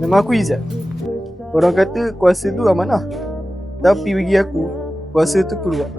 Nama aku Izzat. Orang kata kuasa tu amanah. Tapi bagi aku, kuasa tu peluang.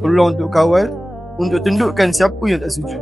Peluang untuk kawal, untuk tundukkan siapa yang tak setuju.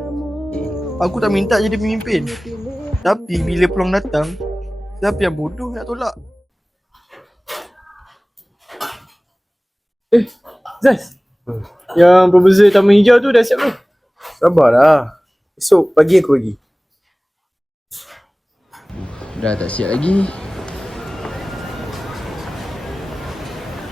Aku tak minta jadi pemimpin. Tapi bila peluang datang, siapa yang bodoh nak tolak? Eh, Zaz. Yang proposal taman hijau tu dah siap belum? Sabarlah. Esok pagi aku pergi. Dah tak siap lagi.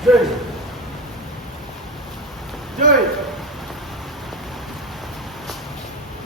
Joy. Joy.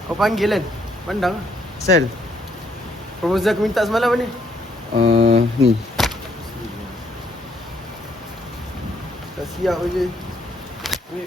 Kau panggil kan? Pandang. Sel. Proposal aku minta semalam ni. Uh, ni. Tak siap je. Ni.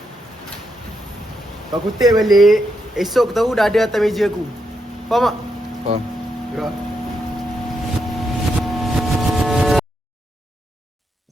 Kau kutip balik. Esok aku tahu dah ada atas meja aku. Faham tak? Faham. Gerak.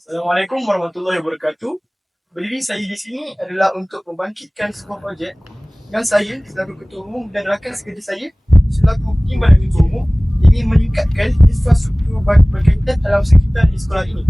Assalamualaikum warahmatullahi wabarakatuh. Berdiri saya di sini adalah untuk membangkitkan sebuah projek yang saya selaku ketua umum dan rakan sekerja saya selaku timbalan ketua umum ingin meningkatkan infrastruktur ber- berkaitan alam sekitar di sekolah ini.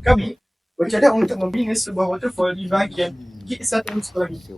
Kami bercadang untuk membina sebuah waterfall di bahagian gate satu sekolah ini.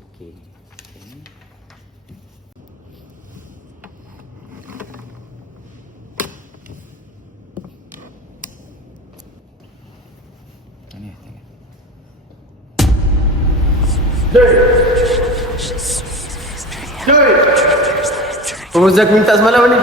Proposal aku minta semalam ni.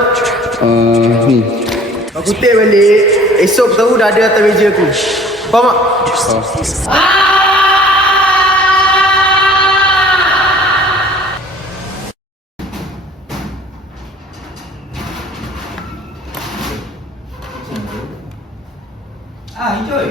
Uh, ni. Kau kutip balik. Esok tahu dah ada atas meja aku. Faham tak? Faham. Ah, Joy.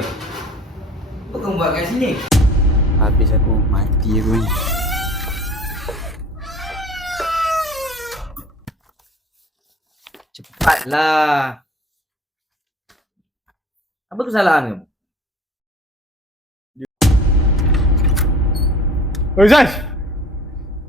Apa kamu buat kat sini? Habis aku mati aku ni. Cepatlah. Apa kesalahan kamu? Oi Zaz.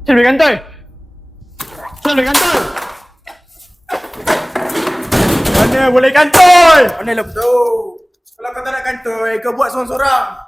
Cari balik kantor. Balik kantor. Mana boleh kantor? Mana lah tahu. Kalau kau tak nak kantor, kau buat seorang-seorang.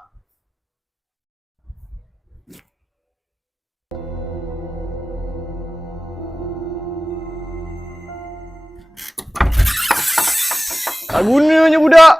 Tak gunanya budak.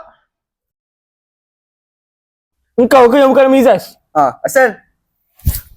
Engkau ke yang bukan nama Izaz? Ah, asal?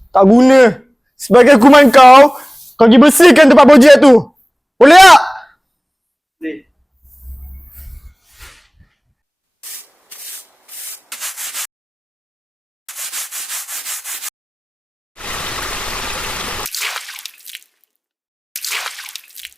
Tak guna. Sebagai hukuman kau, kau pergi bersihkan tempat projek tu. Boleh tak?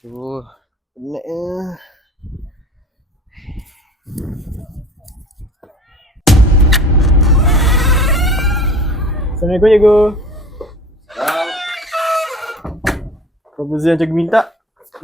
Oh, penat eh. Assalamualaikum cikgu. Proposal yang cikgu minta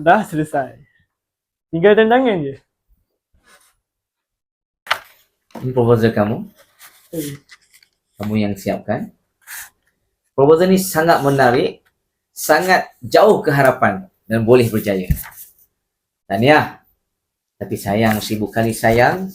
dah selesai. Tinggal tanda tangan je. Ini proposal kamu. Eh, Kamu yang siapkan. Proposal ni sangat menarik. Sangat jauh ke harapan. Dan boleh berjaya. Tahniah. Tapi sayang, seribu kali sayang.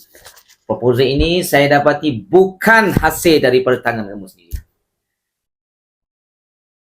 Proposal ini saya dapati bukan hasil daripada tangan kamu sendiri.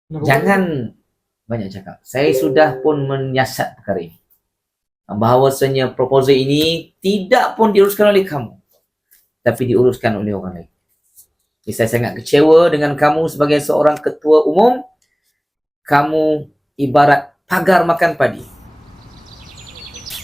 Jangan banyak cakap. Saya sudah pun menyiasat perkara ini. Bahawasanya proposal ini tidak pun diuruskan oleh kamu. Tapi diuruskan oleh orang lain. Jadi saya sangat kecewa dengan kamu sebagai seorang ketua umum. Kamu ibarat pagar makan padi.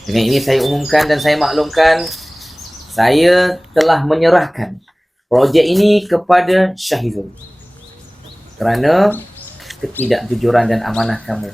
Dengan ini saya umumkan dan saya maklumkan saya telah menyerahkan projek ini kepada Syahizul. Kerana ketidakjujuran dan amanah kamu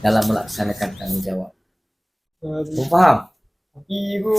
dalam melaksanakan tanggungjawab. Kamu faham? Cikgu,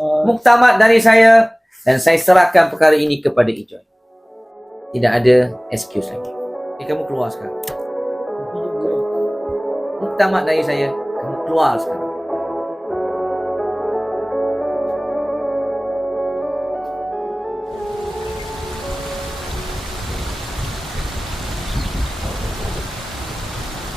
uh, Muktamad dari saya dan saya serahkan perkara ini kepada Ijoy. Tidak ada excuse lagi. Eh, kamu keluar sekarang. Muktamad dari saya, kamu keluar sekarang.